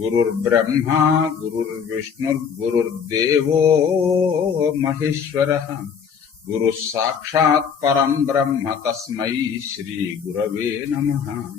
गुरुर्ब्रह्मा गुरुर्विष्णुर्गुरुर्देवो महेश्वर। गुरु साक्षात् परम ब्रह्म तस्मै श्रीगुरवे नमः।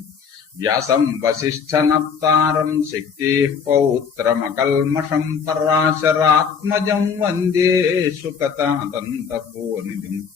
व्यासम् वसिष्ठनप्तारम् शक्ति पौत्रमकल्मषम् वंदे वंदे सुकतादन्तपोनिधिम्।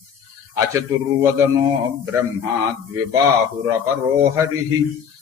अचतुर्वदनो ब्रह्मा द्विबाहुरपरो हरि।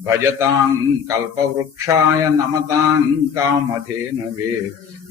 భజతాం కల్పవృక్షాయ నమతాం కామధేనవే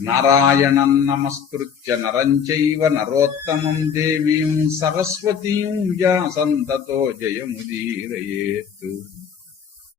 నారాయణం నమస్కృత్య నరం చైవ నరోత్తమం దేవీం సరస్వతీం వ్యాసంతతో జయముదీరయేత్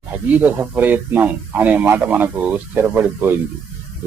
భగీరథ ప్రయత్నం అనే మాట మనకు స్థిరపడిపోయింది.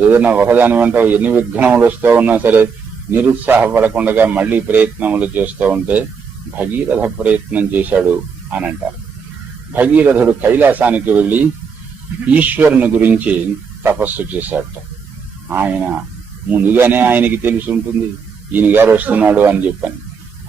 ఏదైనా ఒకదాని వెంట ఎన్ని విఘ్నములు వస్తూ ఉన్నా సరే నిరుత్సాహపడకుండా మళ్ళీ ప్రయత్నములు చేస్తూ ఉంటే భగీరథ ప్రయత్నం చేశాడు అని అంటారు. భగీరథుడు కైలాసానికి వెళ్ళి ఈశ్వరుని గురించి తపస్సు చేశాడట. ఆయన ముందుగానే ఆయనకి తెలిసి ఉంటుంది ఈయన గారు వస్తున్నాడు అని చెప్పని.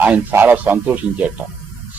ఆయన చాలా సంతోషించేట.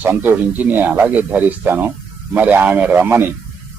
సంతోషించి నేను అలాగే ధరిస్తాను మరి ఆమె రమ్మని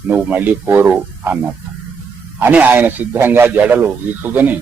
నువ్వు మళ్ళీ కోరు అన్నట్టు. అని ఆయన సిద్ధంగా జడలు విప్పుకొని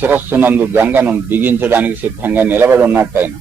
శిరస్సునందు గంగను బిగించడానికి సిద్ధంగా నిలబడి ఉన్నట్టు ఆయన.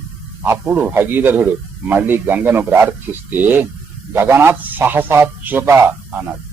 అప్పుడు భగీరథుడు మళ్ళీ గంగను ప్రార్థిస్తే గగనాత్ సహసాచ్యుత అన్నది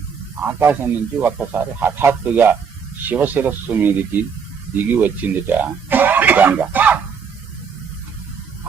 ఆకాశం నుంచి ఒక్కసారి హఠాత్తుగా శివశిరస్సు మీదికి దిగి వచ్చిందిట గంగ.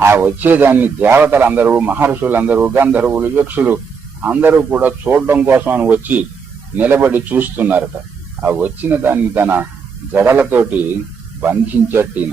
ఆ వచ్చేదాన్ని దేవతలందరూ మహర్షులందరూ గంధర్వులు యక్షులు అందరూ కూడా చూడడం కోసం అని వచ్చి నిలబడి చూస్తున్నారట. ఆ వచ్చిన దాన్ని తన జడలతోటి బంధించట్టిన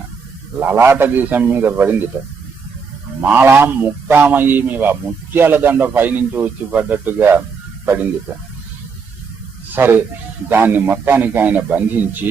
లలాట దేశం మీద పడిందిట. మాలాం ముక్తామయ్యి మీద ముత్యాల దండ పైనుంచి వచ్చి పడ్డట్టుగా పడింది సరే దాన్ని మొత్తానికి ఆయన బంధించి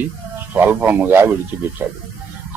స్వల్పముగా విడిచిపెట్టాడు.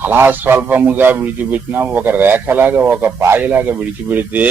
అలా స్వల్పముగా విడిచిపెట్టినా ఒక రేఖలాగా ఒక పాయలాగా విడిచిపెడితే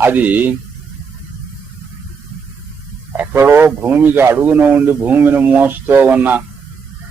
అది ఎక్కడో భూమికి అడుగున ఉండి భూమిని మోస్తూ ఉన్న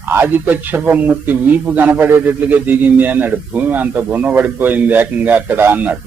ఆదికక్షపమూర్తి వీపు కనపడేటట్లుగా దిగింది అన్నాడు. భూమి అంత గుణపడిపోయింది ఏకంగా అక్కడ అన్నాడు.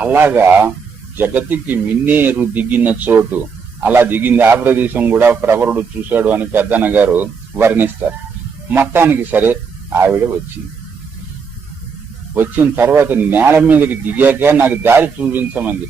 అలాగా జగతికి మిన్నేరు దిగిన చోటు. అలా దిగింది ఆ ప్రదేశం కూడా ప్రవరుడు చూశాడు అని పెద్దన్న గారు వర్ణిస్తారు. మొత్తానికి సరే ఆవిడ వచ్చింది. వచ్చిన తర్వాత నేల మీదకి దిగాక నాకు దారి చూపించమంది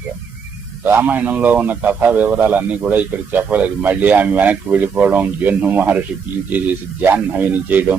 రామాయణంలో ఉన్న కథా వివరాలన్నీ కూడా ఇక్కడ చెప్పలేదు. మళ్ళీ ఆమె వెనక్కి వెళ్ళిపోవడం జన్ను మహర్షి పీల్చేసేసి జాహ్నవిని చేయడం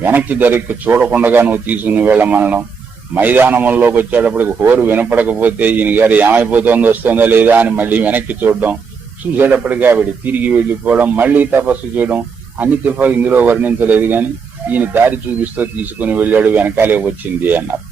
వెనక్కి దరికి చూడకుండా నువ్వు తీసుకుని వెళ్ళమనడం మైదానంలోకి వచ్చేటప్పటికి హోరు వినపడకపోతే ఈయన గారు ఏమైపోతుందో వస్తుందా లేదా అని మళ్ళీ వెనక్కి చూడడం చూసేటప్పటికి ఆవిడ తిరిగి వెళ్ళిపోవడం మళ్ళీ తపస్సు చేయడం అన్ని తిప్ప ఇందులో వర్ణించలేదు గాని ఈయన దారి చూపిస్తూ తీసుకుని వెళ్ళాడు వెనకాలే వచ్చింది అన్నారు.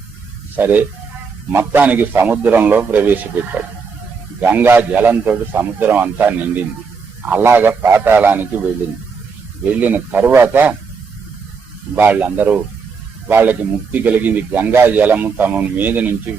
సరే మొత్తానికి సముద్రంలో ప్రవేశపెట్టాడు. గంగా జలంతో సముద్రం అంతా నిండింది. అలాగ పాతాళానికి వెళ్ళింది. వెళ్ళిన తరువాత వాళ్ళందరూ వాళ్ళకి ముక్తి కలిగింది. గంగా జలము తమ మీద నుంచి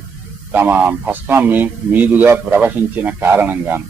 తమ భస్మం మీ- మీదుగా ప్రవహించిన కారణంగాను.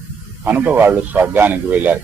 కనుక వాళ్ళు స్వర్గానికి వెళ్ళారు.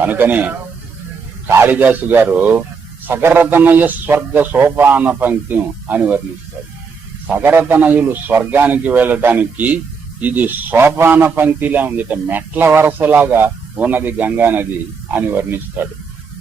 కనుకనే కాళిదాసు గారు సగరతనయ స్వర్గ సోపాన పంక్తి అని వర్ణిస్తారు. సగరతనయులు స్వర్గానికి వెళ్ళటానికి ఇది సోపాన పంక్తిలా ఉంది. మెట్ల వరసలాగా ఉన్నది గంగా నది అని వర్ణిస్తాడు.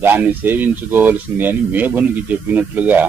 దాన్ని సేవించుకోవలసింది అని మేఘునికి చెప్పినట్లుగా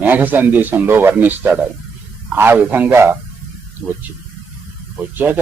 మేఘ సందేశంలో వర్ణిస్తాడు ఆయన. ఆ విధంగా వచ్చి వచ్చాక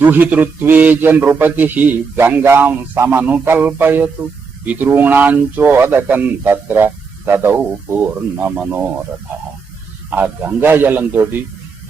దుహితృత్వే చ నృపతి గంగాం సమనుకల్పయతు పితృణాంచోదకం తత్ర తదౌ పూర్ణ మనోరథ ఆ గంగా జలంతో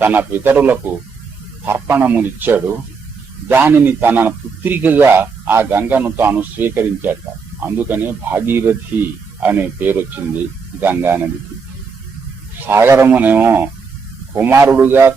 తన పితరులకు తర్పణమునిచ్చాడు దానిని తన పుత్రికగా ఆ గంగను తాను స్వీకరించాట. అందుకనే భాగీరథి అనే పేరు వచ్చింది గంగా నదికి సాగరమునేమో కుమారుడుగా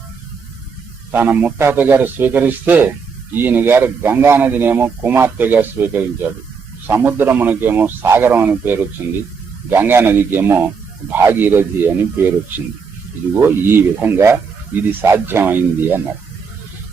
తన ముత్తాత గారు స్వీకరిస్తే ఈయన గారు గంగా నదినేమో కుమార్తెగా స్వీకరించాడు. సముద్రమునకేమో సాగరం అని పేరు వచ్చింది గంగా నదికేమో భాగీరథి అని పేరు వచ్చింది ఇదిగో ఈ విధంగా ఇది సాధ్యమైంది అన్నాడు.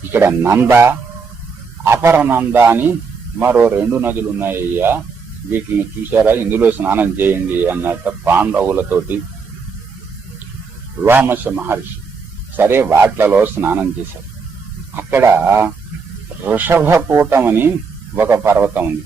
ఇక్కడ నంద అపర నంద అని మరో రెండు నదులు ఉన్నాయ్యా. వీటిని చూసారా ఇందులో స్నానం చేయండి అన్నట్ట పాండవులతోటి లోమశ మహర్షి సరే వాట్లలో స్నానం చేశారు. అక్కడ వృషభకూటం అని ఒక పర్వతం ఉంది.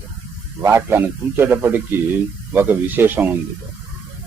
వాట్లను చూచేటప్పటికి ఒక విశేషం ఉంది.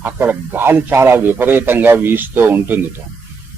అక్కడ గాలి చాలా విపరీతంగా వీస్తూ ఉంటుంది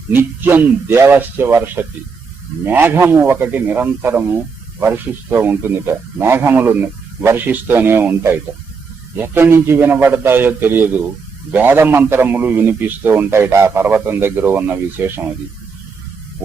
నిత్యం దేవస్య వర్షతి. మేఘము ఒకటి నిరంతరము వర్షిస్తూ ఉంటుందిట. మేఘములు వర్షిస్తూనే ఉంటాయిట. ఎక్కడి నుంచి వినబడతాయో తెలియదు. వేద మంత్రములు వినిపిస్తూ ఉంటాయిట ఆ పర్వతం దగ్గర ఉన్న విశేషం అది.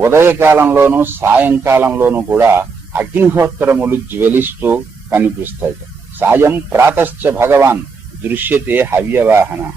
ఉదయకాలంలోనూ సాయంకాలంలోనూ కూడా అగ్నిహోత్రములు జ్వలిస్తూ కనిపిస్తాయిట. సాయం ప్రాతశ్చ భగవాన్ దృశ్యతే హవ్యవాహన.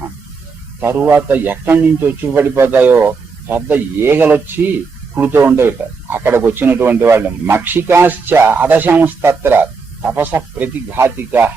తరువాత ఎక్కడి నుంచి వచ్చి పడిపోతాయో పెద్ద ఈగలొచ్చి కుడుతూ ఉండేట. అక్కడికి వచ్చినటువంటి వాళ్ళు మక్షికాశ్చ అదశంస్తత్ర తపస ప్రతిఘాతిక.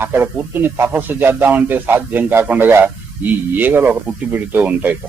అక్కడ కూర్చుని తపస్సు చేద్దామంటే సాధ్యం కాకుండా ఈ ఈగలు ఒక పుట్టి పెడుతూ ఉంటాయిట.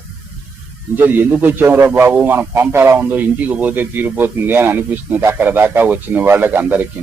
ఇంకా ఎందుకు వచ్చావురా బాబు? మన కొంప ఎలా ఉందో? ఇంటికి పోతే తీరిపోతుంది అని అనిపిస్తుంది అక్కడ దాకా వచ్చిన వాళ్ళకి అందరికీ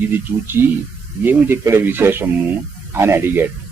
ఇది చూచి ఏమిటి ఇక్కడ విశేషము? అని అడిగాడు.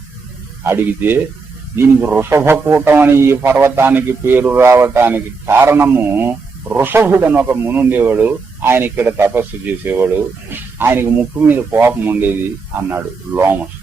అడిగితే దీనికి వృషభకూటం అని ఈ పర్వతానికి పేరు రావటానికి కారణము వృషభుడు అని ఒక మునుండేవాడు ఆయన ఇక్కడ తపస్సు చేసేవాడు ఆయనకి ముక్కు మీద కోపం ఉండేది అన్నాడు లోమస్.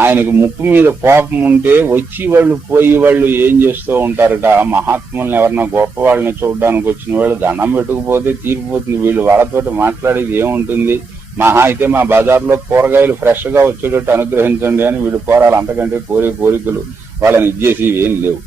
ఆయనకు ముక్కు మీద కోపం ఉంటే వచ్చి వాళ్ళు పోయి వాళ్ళు ఏం చేస్తూ ఉంటారట? మహాత్ములను ఎవరన్నా గొప్ప వాళ్ళని చూడడానికి వచ్చిన వాళ్ళు దండం పెట్టుకుపోతే తీరిపోతుంది. వీళ్ళు వాళ్ళతోటి మాట్లాడేది ఏముంటుంది? మహా అయితే మా బజార్లో కూరగాయలు ఫ్రెష్గా వచ్చేటట్టు అనుగ్రహించండి అని వీళ్ళు కోరాలి. అంతకంటే కోరే కోరికలు వాళ్ళని ఇచ్చేసి ఏం లేవు.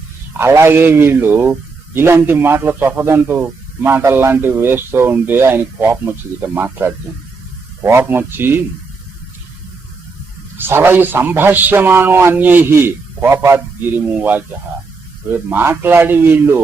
అలాగే వీళ్ళు ఇలాంటి మాటలు చొప్పదంటూ మాటలు లాంటివి వేస్తూ ఉంటే ఆయన కోపం వచ్చింది ఇట్లా మాట్లాడుతుంది కోపం వచ్చి సవై సంభాష్యమానో అన్యై కోపాద్గిరిము వాచ మాట్లాడి వీళ్ళు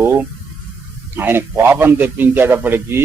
ఆయన కోపం తెప్పించేటప్పటికీ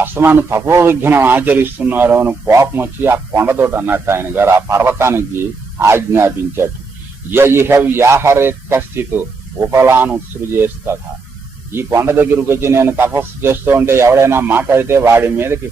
అసమాను తపో విఘ్నం ఆచరిస్తున్నారు అని కోపం వచ్చి ఆ కొండతోటి అన్నట్టు ఆయన గారు ఆ పర్వతానికి ఆజ్ఞాపించాడు ఇహ వ్యాహరే కశ్చిత్ ఉపలాను సృజేస్తథ ఈ కొండ దగ్గరకు వచ్చి నేను తపస్సు చేస్తూ ఉంటే ఎవడైనా మాట్లాడితే వాడి మీదకి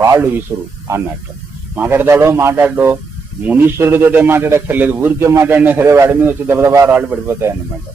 రాళ్ళు విసురు అన్నట్టు. మాట్లాడతాడో మాట్లాడో మునీశ్వరుడితోటే మాట్లాడక్కర్లేదు. ఊరికే మాట్లాడినా సరే వాడి మీద వచ్చి దెబ్బదబా రాళ్ళు పడిపోతాయి అన్నమాట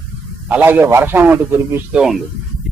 అలాగే వర్షం ఒకటి కురిపిస్తూ ఉండు.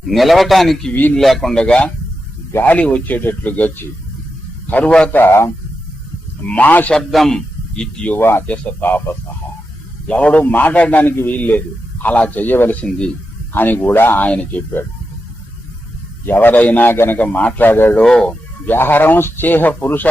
నిలవటానికి వీలు లేకుండా గాలి వచ్చేటట్లు గచ్చి తరువాత మా శబ్దం ఇత్యువాచ తాపస. ఎవడు మాట్లాడడానికి వీల్లేదు అలా చెయ్యవలసింది అని కూడా ఆయన చెప్పాడు. ఎవరైనా గనక మాట్లాడాడో వ్యాహరంశ్చేహ పురుష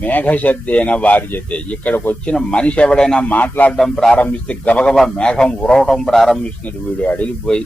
మేఘశబ్దేన వార్యతే ఇక్కడికి వచ్చిన మనిషి ఎవడైనా మాట్లాడడం ప్రారంభిస్తే గబగబా మేఘం ఉరవటం ప్రారంభిస్తున్నట్టు వీడు అడిగిపోయి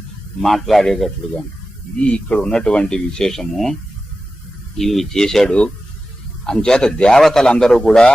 మాట్లాడేటట్లుగా. ఇది ఇక్కడ ఉన్నటువంటి విశేషము. ఇవి చేశాడు. అంచేత దేవతలందరూ కూడా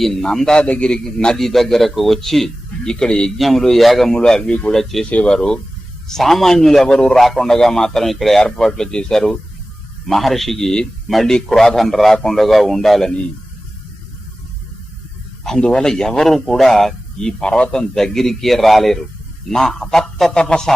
ఈ నందా దగ్గరికి నది దగ్గరకు వచ్చి ఇక్కడ యజ్ఞములు యాగములు అవి కూడా చేసేవారు. సామాన్యులు ఎవరు రాకుండా మాత్రం ఇక్కడ ఏర్పాట్లు చేశారు. మహర్షికి మళ్ళీ క్రోధం రాకుండా ఉండాలని. అందువల్ల ఎవరు కూడా ఈ పర్వతం దగ్గరికే రాలేరు. నా అతత్త తపస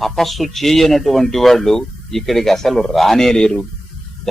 తపస్సు చేయనటువంటి వాళ్ళు ఇక్కడికి అసలు రానేలేరు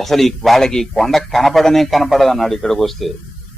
అసలు ఈ వాళ్ళకి కొండ కనపడనే కనపడదు అన్నాడు ఇక్కడికి వస్తే.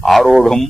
ఆరోఢం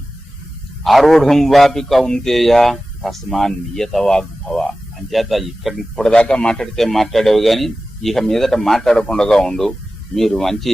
ఆరోఢం వాపి కౌంతేయ తస్మాన్ నియత వాగ్భవ అంచేత ఇక్కడ ఇప్పటిదాకా మాట్లాడితే మాట్లాడేవి గాని ఇక మీదట మాట్లాడకుండా ఉండు. మీరు మంచి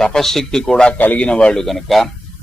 తపశ్శక్తి కూడా కలిగిన వాళ్ళు గనక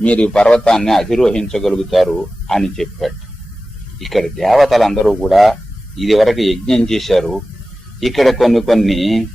మీరు ఈ పర్వతాన్ని అధిరోహించగలుగుతారు అని చెప్పాడు. ఇక్కడ దేవతలందరూ కూడా ఇది వరకు యజ్ఞం చేశారు. ఇక్కడ కొన్ని కొన్ని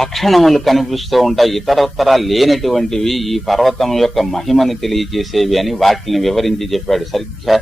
లక్షణములు కనిపిస్తూ ఉంటాయి. ఇతరత్తర లేనటువంటివి ఈ పర్వతం యొక్క మహిమను తెలియజేసేవి అని వాటిని వివరించి చెప్పాడు. సరిగ్గా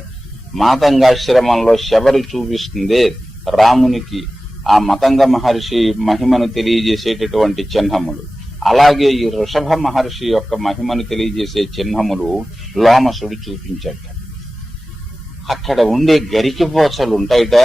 మాతంగాశ్రమంలో శబరి చూపిస్తుంది. రామునికి ఆ మతంగ మహర్షి మహిమను తెలియజేసేటటువంటి చిహ్నములు. అలాగే ఈ ఋషభ మహర్షి యొక్క మహిమను తెలియజేసే చిహ్నములు లోమసుడు చూపించట. అక్కడ ఉండే గరికిపోచలు ఉంటాయిట.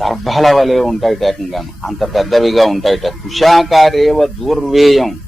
దర్భల వలె ఉంటాయిట ఏకంగాను. అంత పెద్దవిగా ఉంటాయిట. కుషాకారేవ దూర్వేయం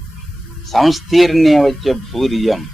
సంస్థీర్ణే వచ్చే భూరియం.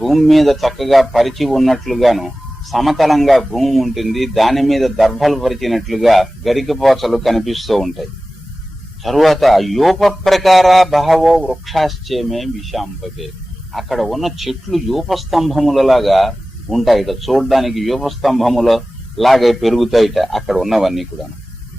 భూమి మీద చక్కగా పరిచి ఉన్నట్లుగాను సమతలంగా భూమి ఉంటుంది. దాని మీద దర్భలు పరిచినట్లుగా గరికపోచలు కనిపిస్తూ ఉంటాయి. తరువాత యూప ప్రకార బహవో వృక్షాశ్చేమే విషాంపతే అక్కడ ఉన్న చెట్లు యూపస్తంభములలాగా ఉంటాయిట. చూడడానికి యూపస్తంభముల లాగే పెరుగుతాయిట అక్కడ ఉన్నవన్నీ కూడా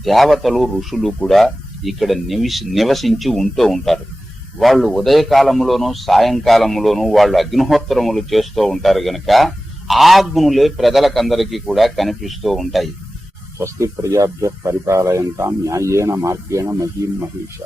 దేవతలు ఋషులు కూడా ఇక్కడ నివిసి నివసించి ఉంటూ ఉంటారు. వాళ్ళు ఉదయకాలంలోనూ సాయంకాలంలోనూ వాళ్ళు అగ్నిహోత్రములు చేస్తూ ఉంటారు గనక ఆ అగ్నులే ప్రజలకందరికీ కూడా కనిపిస్తూ ఉంటాయి. స్వస్తి ప్రజాభ్య పరిపాలయంతాం న్యాయేన మార్గేణ మహీం మహిష.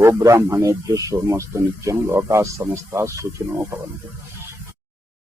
గోబ్రాహ్మణేభ్య సోమస్తు నిత్యం లోకా సమస్త సుఖినో భవంతు.